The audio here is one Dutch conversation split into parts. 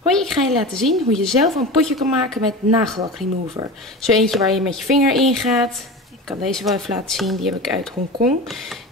Hoi, ik ga je laten zien hoe je zelf een potje kan maken met nagellak remover. Zo eentje waar je met je vinger in gaat. Ik kan deze wel even laten zien, die heb ik uit Hongkong.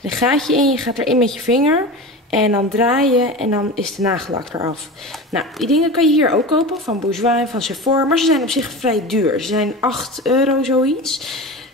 Een gaatje in, je gaat erin met je vinger. En dan draai je en dan is de nagellak eraf. Nou, die dingen kan je hier ook kopen, van Bourjois en van Sephora. Maar ze zijn op zich vrij duur. Ze zijn 8 euro zoiets.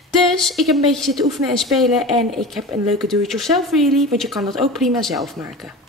Dus ik heb een beetje zitten oefenen en spelen. En ik heb een leuke do-it-yourself voor jullie. Want je kan dat ook prima zelf maken.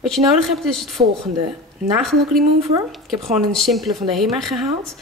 Wat je nodig hebt is het volgende. Nagellak remover. Ik heb gewoon een simpele van de HEMA gehaald.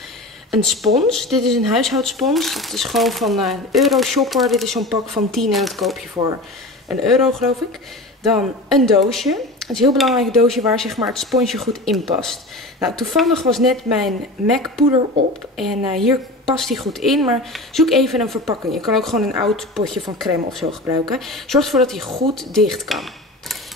Een spons. Dit is een huishoudspons. Het is gewoon van uh, Euroshopper. Dit is zo'n pak van 10 en dat koop je voor een euro geloof ik. Dan een doosje. Het is een heel belangrijk doosje waar zeg maar, het sponsje goed in past. Nou, toevallig was net mijn MAC poeder op. En uh, hier past die goed in. Maar zoek even een verpakking. Je kan ook gewoon een oud potje van crème of zo gebruiken. Zorg ervoor dat hij goed dicht kan.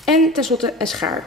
En tenslotte een schaar.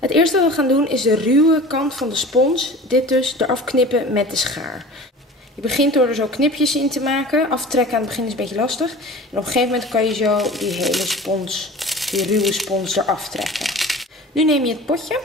Het eerste wat we gaan doen is de ruwe kant van de spons, dit dus, eraf knippen met de schaar. Je begint door er zo knipjes in te maken. Aftrekken aan het begin is een beetje lastig. En op een gegeven moment kan je zo die hele spons, die ruwe spons eraf trekken. Nu neem je het potje.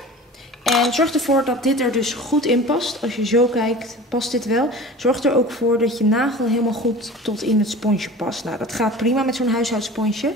En zorg ervoor dat dit er dus goed in past. Als je zo kijkt, past dit wel. Zorg er ook voor dat je nagel helemaal goed tot in het sponsje past. Nou, dat gaat prima met zo'n huishoudsponsje.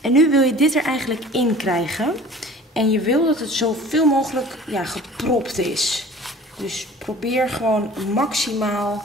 En nu wil je dit er eigenlijk in krijgen. En je wil dat het zoveel mogelijk ja, gepropt is. Dus probeer gewoon maximaal.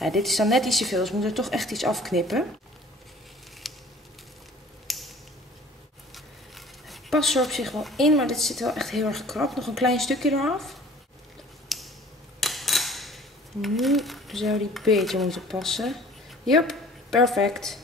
Ja, dit is dan net iets te veel, dus we moeten er toch echt iets afknippen. Het past er op zich wel in, maar dit zit wel echt heel erg krap. Nog een klein stukje eraf. Nu zou die beter moeten passen. Jup, perfect.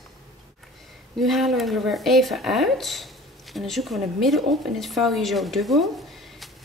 Nu halen we er weer even uit. En dan zoeken we het midden op en dit vouw je zo dubbel.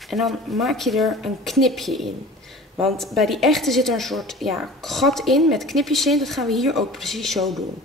En dan maak je er een knipje in. Want bij die echte zit er een soort ja, gat in met knipjes in. Dat gaan we hier ook precies zo doen.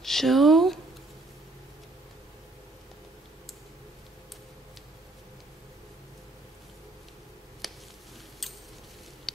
Zo.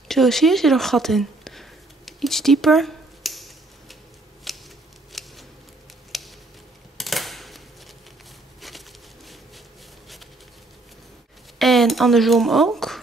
Zo, zie je, zit er een gat in. Iets dieper. En andersom ook.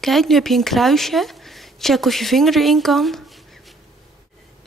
Kijk, nu heb je een kruisje. Check of je vinger erin kan.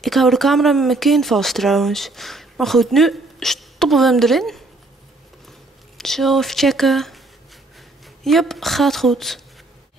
Ik hou de camera met mijn kin vast trouwens. Maar goed, nu stoppen we hem erin. Zo, even checken. Jup, gaat goed.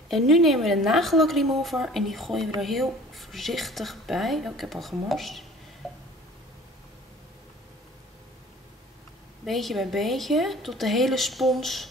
En nu nemen we de nagellak remover en die gooien we er heel voorzichtig bij. Oh, ik heb al gemorst. Beetje bij beetje, tot de hele spons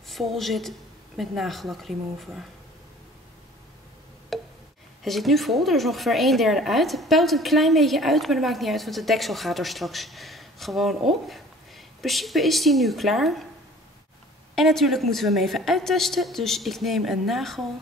vol zit met nagellak remover. Hij zit nu vol, er is ongeveer een derde uit. Het pelt een klein beetje uit, maar dat maakt niet uit, want de deksel gaat er straks gewoon op. In principe is die nu klaar. En natuurlijk moeten we hem even uittesten. Dus ik neem een nagel.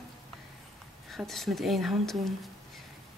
Ik ga het even met één hand doen.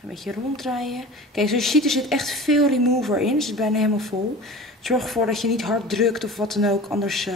Een beetje ronddraaien. Kijk, zoals je ziet er zit echt veel remover in. Het is bijna helemaal vol. Zorg ervoor dat je niet hard drukt of wat dan ook. Anders uh,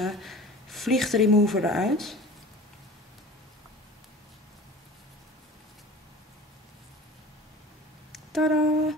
vliegt de remover eruit. Tada!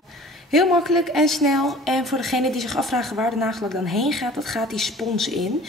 Heel makkelijk en snel. En voor degene die zich afvragen waar de nagellak dan heen gaat, dat gaat die spons in.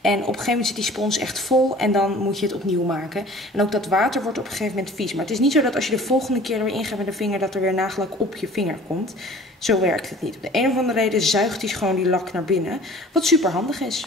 En op een gegeven moment zit die spons echt vol en dan moet je het opnieuw maken. En ook dat water wordt op een gegeven moment vies. Maar het is niet zo dat als je de volgende keer er weer ingaat met de vinger, dat er weer nagellak op je vinger komt. Zo werkt het niet. Op de een of andere reden zuigt hij gewoon die lak naar binnen. Wat super handig is.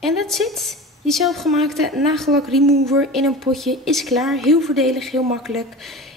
En dat zit. Je zelfgemaakte nagellak remover in een potje is klaar. Heel voordelig, heel makkelijk.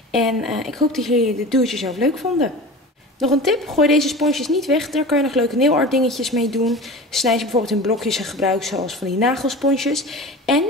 En uh, ik hoop dat jullie de do-it-yourself leuk vonden. Nog een tip, gooi deze sponsjes niet weg. Daar kan je nog leuke nailart dingetjes mee doen. Snij ze bijvoorbeeld in blokjes en gebruik zoals van die nagelsponsjes. En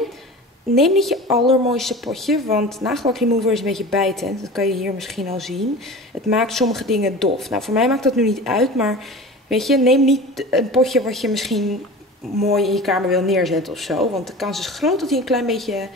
neem niet je allermooiste potje, want nagellak remover is een beetje bijtend. Dat kan je hier misschien al zien. Het maakt sommige dingen dof. Nou, voor mij maakt dat nu niet uit, maar weet je, neem niet een potje wat je misschien mooi in je kamer wil neerzetten of zo. Want de kans is groot dat hij een klein beetje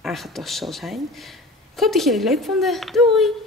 aangetast zal zijn. Ik hoop dat jullie het leuk vonden. Doei!